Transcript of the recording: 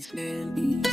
these candies.